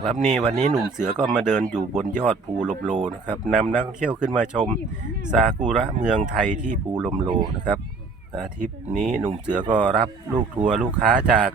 ครับนี่วันนี้หนุ่มเสือก็มาเดินอยู่บนยอดภูลมโลนะครับนำนักท่องเที่ยวขึ้นมาชมซากุระเมืองไทยที่ภูลมโลนะครับอาทิตย์นี้หนุ่มเสือก็รับลูกทัวร์ลูกค้าจาก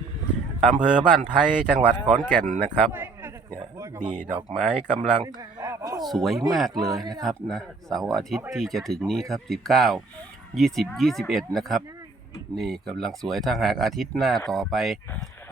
อำเภอบ้านไผ่จังหวัดขอนแก่นนะครับเนี่ยนี่ดอกไม้กำลังสวยมากเลยนะครับนะเสาร์อาทิตย์ที่จะถึงนี้ครับ 19 20 21 นะครับ นี่กำลังสวยถ้าหากอาทิตย์หน้าต่อไป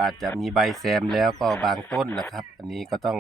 อาจจะมีใบแซมแล้วก็บางต้นนะครับ อันนี้ก็ต้อง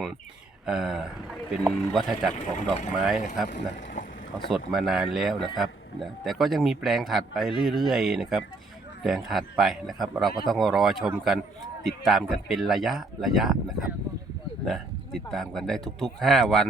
เอเป็นวัฏจักรของดอกไม้นะครับนะเขาสดมานานแล้วนะครับนะแต่ก็ยังมีแปลงถัดไปเรื่อยๆนะครับ แปลงถัดไปนะครับ เราก็ต้องรอชมกันติดตามกันเป็นระยะระยะนะครับนะติดตามกันได้ทุก ๆ 5 วัน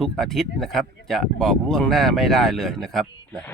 ทุกๆอาทิตย์นะครับ จะบอกล่วงหน้าไม่ได้เลยนะครับนะ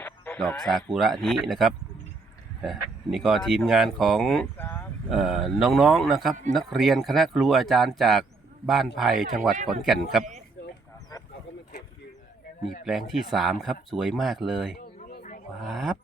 ดอกซากุระนี้นะครับนะนี่ก็ทีมงานของ น้องๆนะครับ นักเรียนคณะครูอาจารย์จากบ้านไผ่จังหวัดขอนแก่นครับมีแปลงที่สามครับสวยมากเลยว้าบ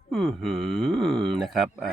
นะครับอะ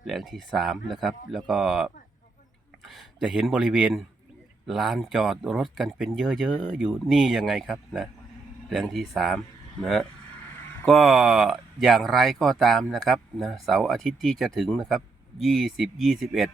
แปลงที่สามนะครับ แล้วก็ จะเห็นบริเวณลานจอดรถกันเป็นเยอะๆอยู่นี่ยังไงครับนะแปลงที่สามนะก็อย่างไรก็ตามนะครับนะเสาร์อาทิตย์ที่จะถึงนะครับ ยี่สิบยี่สิบเอ็ด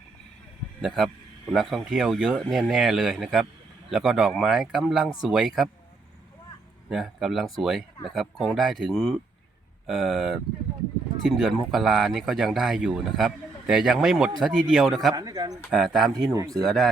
นะครับนักท่องเที่ยวเยอะแน่ๆเลยนะครับ แล้วก็ดอกไม้กำลังสวยครับนะกำลังสวยนะครับคงได้ถึงเอ่อสิ้นเดือนมกรานี่ก็ยังได้อยู่นะครับ แต่ยังไม่หมดซะทีเดียวนะครับอ่าตามที่หนุ่มเสือได้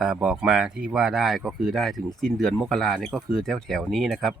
อ่าบอกมาที่ว่าได้ก็คือได้ถึงสิ้นเดือนมกรานี่ก็คือแถวแถวๆนี้นะครับ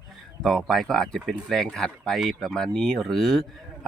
ต่อไปก็อาจจะเป็นแปลงถัดไปประมาณนี้ หรือ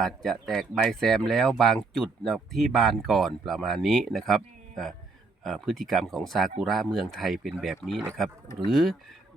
อาจจะแตกใบแซมแล้วบางจุดนะครับที่บานก่อนประมาณนี้นะครับอ่าอ่าพฤติกรรมของซากุระเมืองไทยเป็นแบบนี้นะครับ หรือ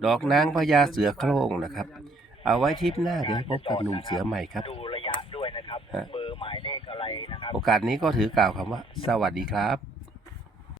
ดอกนางพญาเสือโคร่งนะครับ เอาไว้ทริปหน้าเดี๋ยวพบกับหนุ่มเสือใหม่ครับดูระยะด้วยนะครับฮะเบอร์หมายเลขอะไรนะครับโอกาสนี้ก็ถือกล่าวคำว่า สวัสดีครับ